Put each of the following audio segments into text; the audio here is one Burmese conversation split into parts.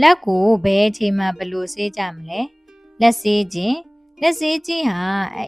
လက်ကိုဘယ်အချိန်မှဘယ်လိုဆေးကြမလဲလက်ဆေးခြင်းလက်ဆေးခြင်းဟာ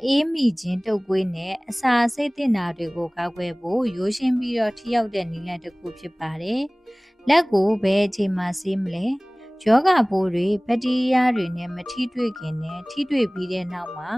အေးမိခြင်းတုပ်ကွေးနဲ့အစာစိတ်တင်တာတွေကိုကာကွယ်ဖို့ရိုးရှင်းပြီးတော့ထိရောက်တဲ့နည်းလမ်းတစ်ခုဖြစ်ပါတယ်လက်ကိုဘယ်အချိန်မှဆေးမလဲယောဂပိုးတွေဘက်တီးရီးယားတွေနဲ့မထိတွေ့ခင်နဲ့ထိတွေ့ပြီးတဲ့နောက်မှာ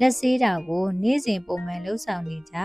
လက်ဆေးတာကို နေ့စဉ်ပုံမှန်လှုပ်ဆောင်နေကြ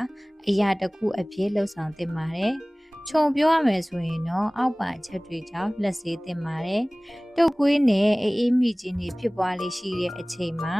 အရာတစ်ခုအဖြစ်လှုပ်ဆောင်သင့်ပါတယ်။ ခြုံပြောရမယ်ဆိုရင်တော့အောက်ပါအချက်တွေကြောင့်လက်ဆေးသင့်ပါတယ်။တုပ်ကွေးနဲ့အေးအေးမိခြင်းတွေဖြစ်ပွားလေးရှိတဲ့အချိန်မှာ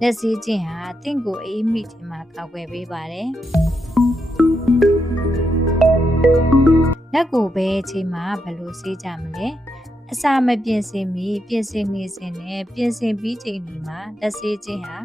လက်ဆေးခြင်းဟာတင့်ကိုအေးအေးမိခြင်းမှာကာကွယ်ပေးပါတယ်။လက်ကိုပဲအချိန်မှာဘယ်လိုဆေးကြမလဲ။အစာမပြင်ဆင်မီပြင်ဆင်နေစဉ်နဲ့ပြင်ဆင်ပြီးချိန်ဒီမှာလက်ဆေးခြင်းဟာ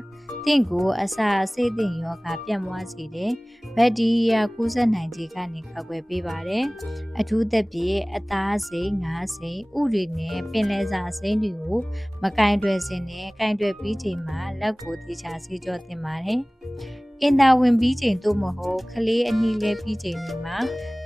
တင့်ကိုအစာအဆိပ်သင့်ယောဂပြန့်ပွားစေတဲ့ဘက်တီးရီးယားကူးစက်နိုင်ခြင်းကနေကာကွယ်ပေးပါတယ်။အထူးသဖြင့်အသားစိမ်ငါးစိမ်ဥတွေနဲ့ပင်လယ်စာစိမ်တွေကိုမကင်တွယ်စဉ်နဲ့ကင်တွယ်ပြီးချိန်မှာလက်ကိုတေချာဆေးကြောသင့်ပါတယ်။အင်တာဝင်ပြီးချိန်သို့မဟုတ်ခလေးအနီးလဲပြီးချိန်တွေမှာ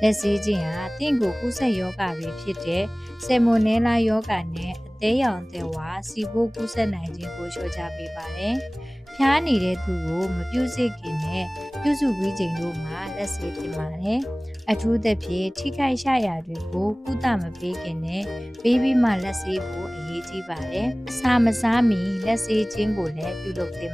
လက်ဆေးခြင်းဟာတင့်ကိုကူးစက်ယောဂတွေဖြစ်တဲ့ဆယ်မိုနယ်လာယောဂနဲ့အ သေးရောင်သေးဝါစီဘိုးကူးစက်နိုင်ခြင်းကိုလျှော့ချပေးပါတယ်။ဖျားနေတဲ့သူကိုမပြုတ်စေခင်နဲ့ပြုစုပြီးချိန်တို့မှာလက်ဆေးတင်ပါတယ်။အထူးသဖြင့်ထိခိုက်ရှာရာတွေကိုကုသမပေးခင်နဲ့ပေးပြီးမှလက်ဆေးဖို့အရေးကြီးပါတယ်။အစာမစားမီလက်ဆေးခြင်းကိုလည်းပြုလုပ်သင့်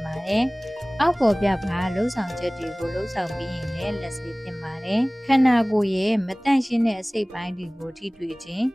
ပါတယ်။အောက်ပေါ်ပြပါလှုပ်ဆောင်ချက်တွေကိုလှုပ်ဆောင်ပြီးရင်လည်းလက်ဆေးသင့်ပါတယ်။ခန္ဓာကိုယ်ရဲ့မတန့်ရှင်းတဲ့အစိတ်ပိုင်းတွေကိုထိတွေ့ခြင်း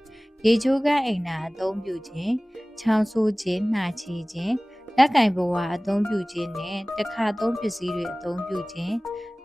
ရေချိုးကအိမ်နာအသုံးပြုခြင်းချောင်းဆိုးခြင်းနှာချီခြင်းလက်ကင်ဘဝအသုံးပြုခြင်းနဲ့တခါသုံးပစ္စည်းတွေအသုံးပြုခြင်း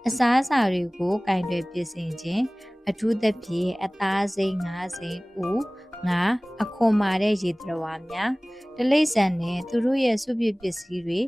အစားအစာတွေကိုကင်တွယ်ပြင်ဆင်ခြင်းအထူးသဖြင့်အသားစိမ်းငါးစိမ်းဦးငါအခွန်မာတဲ့ရေတရဝါများတလိษံနဲ့သူတို့ရဲ့စုပြပစ္စည်းတွေ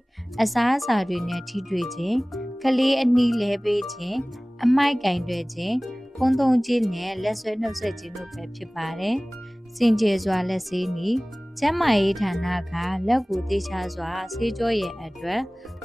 အစားအစာတွေနဲ့ထိတွေ့ခြင်းကလေးအနီးလဲပေးခြင်းအမိုက်ကင်တွယ်ခြင်းဖုံးသုံးခြင်းနဲ့လက်ဆွဲနှုတ်ဆက်ခြင်းတို့ပဲဖြစ်ပါတယ်။ စင်ကြယ်စွာလက်ဆေးနီကျမ်းမာရေးဌာနကလက်ကိုတေချာစွာဆေးကြောရဲ့အတွက်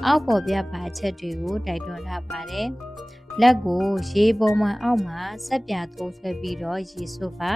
အောက်ပေါ်ပြပါချက်တွေကိုတိုက်တွန်းထားပါတယ်။လက်ကိုရေပုံမှန်အောက်မှာဆက်ပြထိုးဆွဲပြီးတော့ရေဆွပါ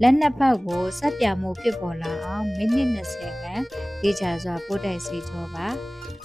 လက်နှစ်ဖက်ကိုဆက်ပြမှုဖြစ်ပေါ်လာအောင်မိနစ်20ခန့်တေချာစွာပို့တိုက်ဆေးကြောပါ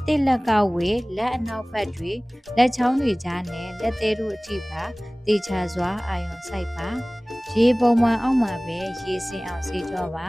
တိလက်ကဝေလက်အနောက်ဘက်တွေလက်ချောင်းတွေကြားနဲ့လက်သေးတို့အထိပါတေချာစွာအာရုံစိုက်ပါ ရေပုံမှန်အောက်မှာပဲရေစင်အောင်ဆေးကြောပါ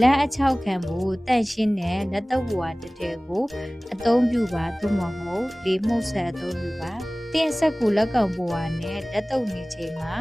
လက်အချောက်ခံဖို့တန့်ရှင်းတဲ့လက်တော့ဘွားတတဲကို အသုံးပြုပါသို့မဟုတ်လေမှုတ်ဆက်အသုံးပြုပါတင်ဆက်ကူလက်ကောင်ဘွားနဲ့လက်တော့နေချိန်မှာ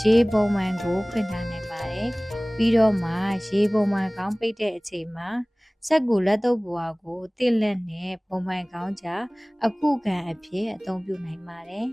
ရေပုံမှန်ကိုဖွင့်ထားနိုင်ပါတယ်ပြီးတော့မှရေပုံမှန်ကောင်းပိတ်တဲ့အချိန်မှာစက်ကူလက်တော့ဘွားကိုတင့်လက်နဲ့ပုံမှန်ကောင်းကြအခုခံအဖြစ်အသုံးပြုနိုင်ပါတယ်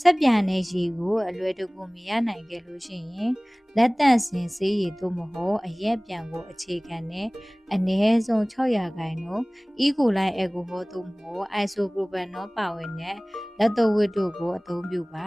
ဆက်ပြန်တဲ့ရေကိုအလွယ်တကူမရနိုင်ခဲ့လို့ရှိရင်လက်တန့်စင်ဆေးရည်သို့မဟုတ်အရက်ပြန်ကိုအခြေခံတဲ့အနည်းဆုံး600ခိုင်နှုန်းအီကိုလိုက်အယ်ကိုဟောသို့မဟုတ်အိုင်ဆိုပရိုပန်နောပါဝင်တဲ့လက်တော်ဝတ်တို့ကိုအသုံးပြုပါ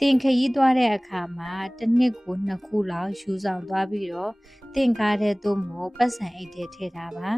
တင်ခရီးသွားတဲ့အခါမှာတစ်နှစ်ကိုနှစ်ခုလောက်ယူဆောင်သွားပြီးတော့တင်ကားတဲ့သို့မဟုတ်ပတ်စံအိတ်ထဲထည့်ထားပါ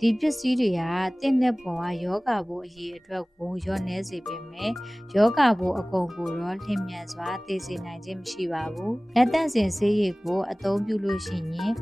ဒီပစ္စည်းတွေကတင့်တဲ့ပေါ်ကယောဂဘိုးအရေးအတွက်ကိုရော့နေစေပေမဲ့ယောဂဘိုးအကုန်ကိုတော့လျင်မြန်စွာသိစေနိုင်ခြင်းမရှိပါဘူးလက်တန့်စင်ဆေးရည်ကိုအသုံးပြုလို့ရှိရင်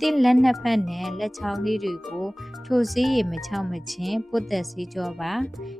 တင့်လက်နှစ်ဖက်နဲ့လက်ချောင်းလေးတွေကိုထိုဆေးရည်မချောက်မချင်းပုတ်သက်ဆေးကြောပါ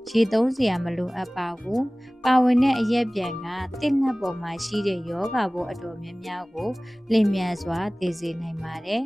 ရေသုံးစရာမလိုအပ်ပါဘူးပါဝင်တဲ့အရက်ပြန်ကတင့်နှစ်ပေါ်မှာရှိတဲ့ယောဂဘိုးအတော်များများကိုလျင်မြန်စွာသိစေနိုင်ပါတယ်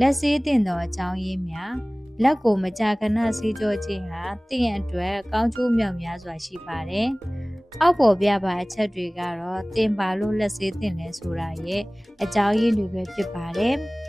လက်ဆေးတင်သောအကြောင်းရင်းများလက်ကိုမကြာခဏဆေးကြောခြင်းဟာတင့်ရဲ့အတွက်ကောင်းကျိုးမြောက်များစွာရှိပါတယ်။အောက်ပေါ်ပြပါအချက်တွေကတော့တင်ပါလို့လက်ဆေးတင်လဲဆိုတာရဲ့အကြောင်းရင်းတွေပဲဖြစ်ပါတယ်။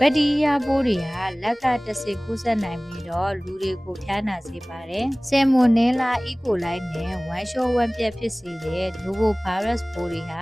ဘက်တီးရီးယားပိုးတွေဟာလက်ကတဆင်ကူးစက်နိုင်ပြီးတော့လူတွေကိုဖျားနာစေပါတယ်။ဆယ်မိုနယ်လာအီကိုလိုက်နဲ့ဝမ်ရှောဝမ်ပြက်ဖြစ်စေတဲ့နိုဗိုဗိုင်းရပ်စ်ပိုးတွေဟာ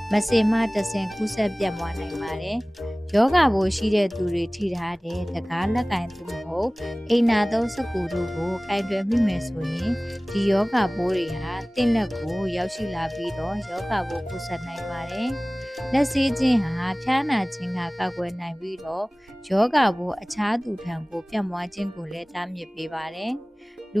မစင်မတဆင်ကူးစက်ပြန့်ပွားနိုင်ပါတယ်။ယောဂပိုးရှိတဲ့သူတွေထိထားတဲ့တကားလက်ကင်သူမဟုတ်အိနာသုံးစကူတို့ကိုကင်တွယ်မိမယ်ဆိုရင်ဒီယောဂပိုးတွေဟာတင့်လက်ကိုရောက်ရှိလာပြီးတော့ယောဂပိုးကူးစက်နိုင်ပါတယ်။ လက်ဆေးခြင်းဟာဖျားနာခြင်းကကောက်ွယ်နိုင်ပြီးတော့ယောဂဘို့အခြားသူထံကိုပြန့်ပွားခြင်းကိုလည်းတားမြစ်ပေးပါတယ်။လူ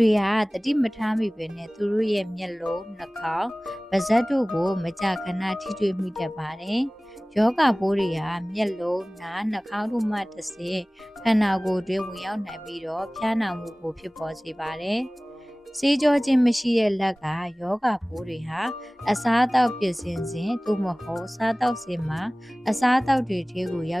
တွေကတတိမထားမိပဲနဲ့သူတို့ရဲ့မျက်လုံးနှာခေါင်းပါးစပ်တို့ကိုမကြခဏထိတွေ့မိတတ်ပါတယ်။ယောဂပိုးတွေဟာမျက်လုံး၊နား၊နှာခေါင်းတို့မှတစ်ဆင့်ခန္ဓာကိုယ်တွင်းဝင်ရောက်နိုင်ပြီးတော့ဖျားနာမှုကိုဖြစ်ပေါ်စေပါတယ်။ စေးကြောခြင်းမရှိတဲ့လက်ကယောဂပိုးတွေဟာအစားအသောက်ပြင်ဆင်စဉ်သို့မဟုတ်စားသောက်စဉ်မှာအစားအသောက်တွေထဲကိုရော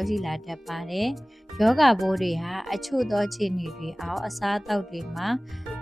က်ရှိလာတတ်ပါတယ်။ယောဂပိုးတွေဟာအချို့သောခြေနေတွေအောင်အစားအသောက်တွေမှာ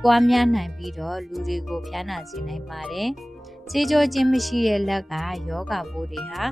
ပွားများနိုင်ပြီးတော့လူတွေကိုဖျားနာစေနိုင်ပါတယ်။စေးကြောခြင်းမရှိတဲ့လက်ကယောဂပိုးတွေဟာ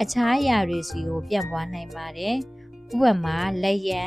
အခြားအရာတွေစီကိုပြန့်ပွားနိုင်ပါတယ်။ဥပမာလက်ရံ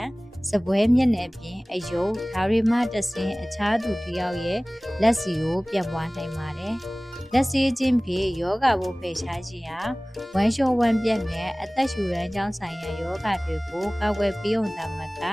စပွဲမျက်နှာပြင်အယုတ်ဒါတွေမှတဆင်အခြားသူတစ်ယောက်ရဲ့လက်စီကိုပြန့်ပွားနိုင်ပါတယ်။လက်စီချင်းဖြင့်ယောဂဘိုးဖေရှားခြင်းဟာဝမ်းလျှောဝမ်းပြက်နဲ့အသက်ရှူရမ်းကြောင်းဆိုင်ရာယောဂတွေကိုကာကွယ်ပေးုံသာမက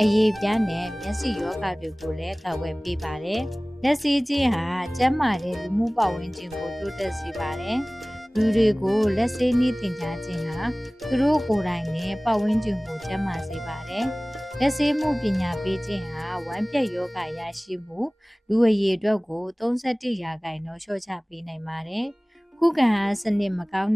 အရေးပြားနဲ့မျက်စိယောဂတွေကိုလည်းကာကွယ်ပေးပါတယ်။လက်စီချင်းဟာကျန်းမာတဲ့လူမှုပတ်ဝန်းကျင်ကိုတိုးတက်စေပါတယ်။လူတွေကိုလက်ဆေးနည်းသင်ကြားခြင်းဟာသူတို့ကိုယ်တိုင်နဲ့ပတ်ဝန်းကျင်ကိုကျန်းမာစေပါတယ်။ လက်ဆေးမှုပညာပေးခြင်းဟာဝမ်းပြက်ယောဂရရှိမှုလူအရေအတွက်ကို31ရာခိုင်နှုန်းလျှော့ချပေးနိုင်ပါတယ်။ခုခံအားစနစ်မကောင်း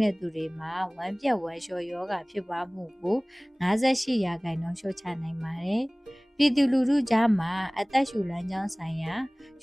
တဲ့သူတွေမှာဝမ်းပြက်ဝမ်းလျှောယောဂဖြစ်ပွားမှုကို58ရာခိုင်နှုန်းလျှော့ချနိုင်ပါတယ်။ပြည်သူလူထုကြားမှာအသက်ရှူလမ်းကြောင်းဆိုင်ရာ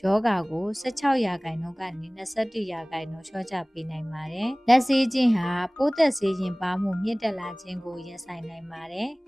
ယောဂါကို16ရာခိုင်နှုန်းကနေ21ရာခိုင်နှုန်းလျှော့ချပေးနိုင်ပါတယ်။လက်ဆေးခြင်းဟာပိုးသက်ဆေးရင်ပါမှုမြင့်တက်လာခြင်းကိုရင်ဆိုင်နိုင်ပါတယ်။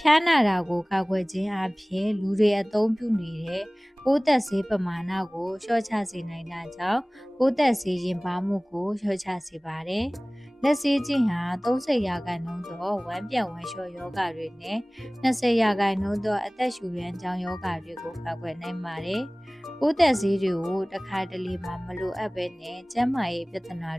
ဖျားနာတာကိုကာကွယ်ခြင်းအပြင်လူတွေအသုံးပြုနေတဲ့ပိုးသက်ဆေးပမာဏကိုလျှော့ချစေနိုင်တာကြောင့်ပိုးသက်ဆေးရင်ပါမှုကိုလျှော့ချစေပါတယ်။လက်ဆေးခြင်းဟာ30ရာခိုင်နှုန်းသောဝမ်းပြက်ဝမ်းလျှော့ယောဂတွေနဲ့20ရာခိုင်နှုန်းသောအသက်ရှူရမ်းကြောင်းယောဂတွေကိုကာကွယ်နိုင်ပါတယ်။ပိုးသက်ဆေးတွေကိုတစ်ခါတလေမှမလိုအပ်ဘဲနဲ့ကျန်းမာရေးပြဿနာ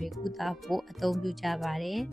တွေကုသဖို့အသုံးပြုကြပါတယ်။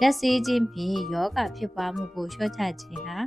လက်ဆေးခြင်းဖြင့်ယောဂဖြစ်ပွားမှုကိုလျှော့ချခြင်းဟာ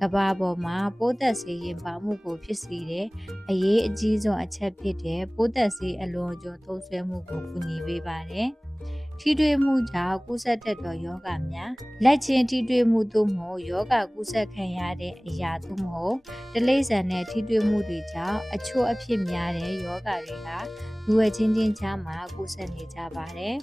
ကဘာပေါ်မှာပိုးသက်ဆေးရင်ပါမှုကိုဖြစ်စေတဲ့အရေးအကြီးဆုံးအချက်ဖြစ်တဲ့ပိုးသက်ဆေးအလွန်ကျော်သုံးဆွဲမှုကိုကူညီပေးပါတယ်။ထိတွေ့မှုကြောင့်ကူးစက်တတ်သောယောဂများလက်ချင်းထိတွေ့မှုသို့မဟုတ်ယောဂကူးစက်ခံရတဲ့အရာသို့မဟုတ်တလိษံနဲ့ထိတွေ့မှုတွေကြောင့်အချို့အဖြစ်များတဲ့ယောဂတွေဟာလူဝဲချင်းချင်းကြားမှာကူးစက်နေကြပါတယ်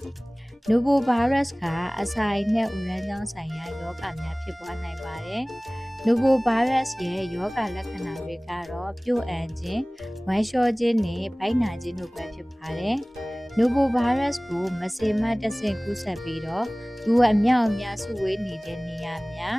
။ Novo virus ကအစာအိမ်နဲ့ဥရမ်းကြောင်းဆိုင်ရာယောဂများဖြစ်ပွားနိုင်ပါတယ်။ Novo virus ရဲ့ယောဂလက္ခဏာတွေကတော့ပြုတ်အန်ခြင်း၊ဝမ်းလျှောခြင်းနဲ့ဗိုက်နာခြင်းတို့ပဲဖြစ်ပါတယ်။ Novo virus ကိုမစေမတ်တဆင့်ကူးစက်ပြီးတော့လူအမြောက်အများစုဝေးနေတဲ့နေရာများ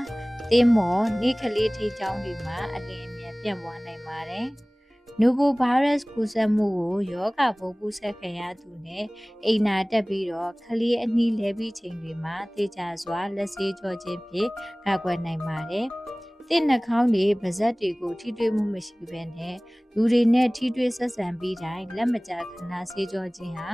တင်းမော်နေကလေးထိချောင်းတွေမှာအလင်းအမြန်ပြန့်ပွားနိုင်ပါတယ်။ Novo virus ကူးစက်မှုကိုယောဂပိုးကူးစက်ခံရသူနဲ့အိမ်နာတက်ပြီးတော့ခလီအနီးလဲပြီးချိန်တွေမှာတေချာစွာလက်ဆေးကြောခြင်းဖြင့်ကာကွယ်နိုင်ပါတယ်။တင့်နှာခေါင်းတွေပါးစပ်တွေကိုထိတွေ့မှုမရှိဘဲနဲ့လူတွေနဲ့ထိတွေ့ဆက်ဆံပြီးတိုင်းလက်မကျခဏဆေးကြောခြင်းဟာ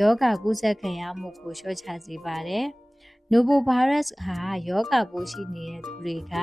ယောဂကူးစက်ခံရမှုကိုလျှော့ချစေပါတယ်။ Novovirus ဟာယောဂပိုးရှိနေတဲ့သူတွေက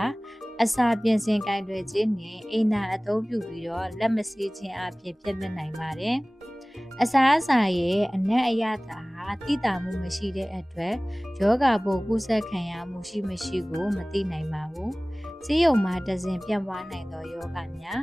အစာပြင်ဆင်ကင်တွယ်ခြင်းနဲ့အိမ်သာအသုံးပြုပြီးတော့လက်မဆေးခြင်းအပြင်ပြည့်မြတ်နိုင်ပါတယ်။အစာအစာရဲ့အနက်အရသာဟာတိတာမှုမရှိတဲ့အတွက်ယောဂပိုးကူးစက်ခံရမှုရှိမရှိကိုမသိနိုင်ပါဘူး။ဆေးရုံမှာတစင်ပြန့်ပွားနိုင်သောယောဂများ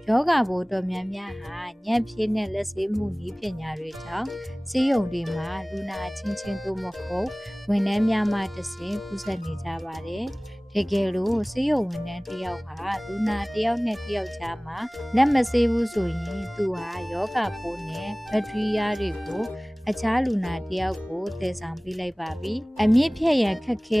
ယောဂဘိုးတော်များများဟာညံ့ဖြည့်နဲ့လက်ဆေးမှုနည်းပညာတွေကြောင့်ဆေးရုံတွေမှာလူနာချင်းချင်းသို့မဟုတ်ဝန်ထမ်းများမှတဆင်ကူးစက်နေကြပါတယ်။ တကယ်လို့ဆေးရုံဝန်ထမ်းတယောက်ဟာလူနာတယောက်နဲ့တယောက်ကြားမှာလက်မဆေးဘူးဆိုရင်သူဟာယောဂပိုးနဲ့ဘက်ထရီးယားတွေကိုအခြားလူနာတယောက်ကိုတည်ဆောင်ပေးလိုက်ပါပြီ။အမြင့်ဖြတ်ရန်ခက်ခဲ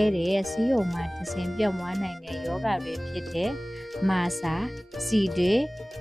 တဲ့ဆေးရုံမှာတဆင်ပြောင်းသွားနိုင်တဲ့ယောဂတွေဖြစ်တဲ့မာစာစီတွေ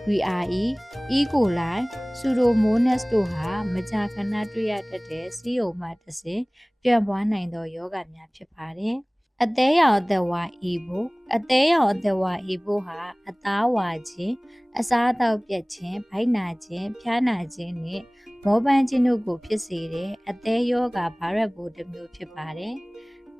VRE အီကိုလိုင်းဆူဒိုမိုနက်စ်တို့ဟာမကြာခဏတွေ့ရတတ်တဲ့ဆေးရုံမှာတဆင်ပြန့်ပွားနိုင်သောယောဂများဖြစ်ပါတယ်။ အသေးရောင်အသက်ဝါဤဖို့အသေးရောင်အသက်ဝါဤဖို့ဟာအသားဝါခြင်းအစားအသောက်ပြတ်ခြင်းဗိုက်နာခြင်းဖျားနာခြင်းနဲ့မောပန်းခြင်းတို့ကိုဖြစ်စေတဲ့အသေးယောဂဗိုင်းရပ်ပိုးတစ်မျိုးဖြစ်ပါတယ်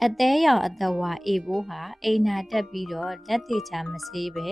အသေးရောင်အသက်ဝါအေဘိုးဟာအိမ်နာတက်ပြီးတော့လက်သေးချမစေးပဲ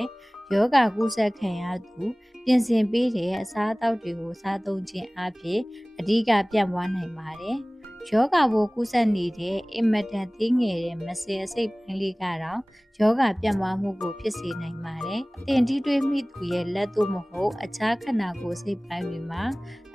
ယောဂကူးစက်ခံရသူပြင်ဆင်ပေးတဲ့အစားအသောက်တွေကိုစားသုံးခြင်းအပြင်အဓိကပြန့်ပွားနိုင်ပါတယ်။ ယောဂဘိုးကူးစက်နေတဲ့အင်မတန်သေးငယ်တဲ့မစင်အစိတ်ပိုင်းလေးကတော့ယောဂပြတ်သွားမှုကိုဖြစ်စေနိုင်ပါတယ်။တင်တီးတွေးမိသူရဲ့လက်သို့မဟုတ်အခြားခန္ဓာကိုယ်စိတ်ပိုင်းတွေမှာ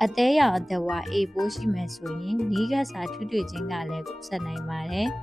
အသေးရောင်အသက်ဝါအေးပိုးရှိမယ်ဆိုရင်နီးကပ်စာထွတွေ့ခြင်းကလည်းကူးစက်နိုင်ပါတယ်။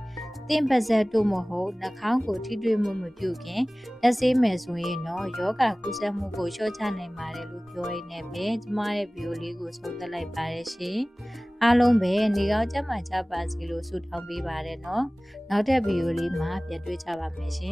တင်ပါဇက်တို့မဟုတ်နှာခေါင်းကိုထိတွေ့မှုမပြုခင်လက်ဆေးမယ်ဆိုရင်တော့ယောဂကူးစက်မှုကိုလျှော့ချနိုင်ပါတယ်လို့ပြောရင်းနဲ့ပဲကျမရဲ့ဗီဒီယိုလေးကိုဆုံးသက်လိုက်ပါတယ်ရှင်။အားလုံးပဲနေကောင်းကြမှာကြပါစေလို့ဆုတောင်းပေးပါတယ်နော်။နောက်တဲ့ဗီဒီယိုလေးမှာပြန်တွေ့ကြပါမယ်ရှင်